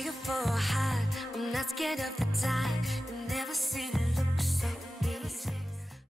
fire for a heart. I'm not scared of the dark.